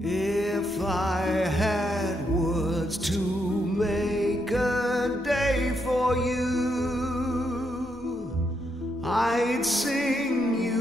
If I had words to make a day for you, I'd sing you.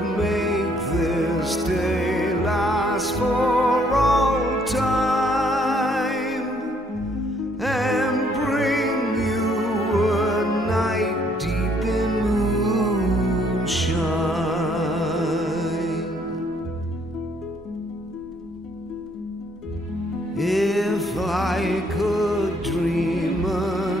If I could dream another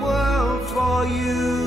world for you,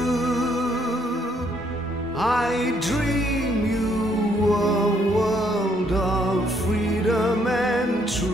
I dream you a world of freedom and truth.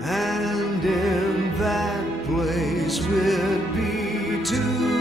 And in that place we'd be together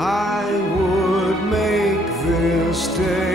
I would make this day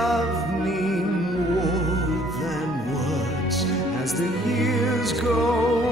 love mean more than words as the years go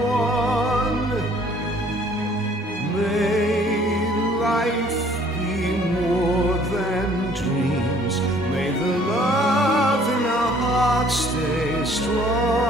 on. May life be more than dreams. May the love in our hearts stay strong.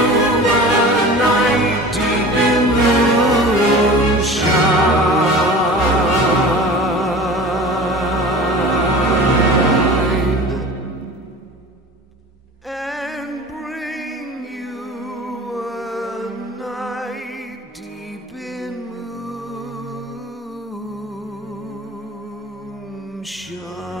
sure.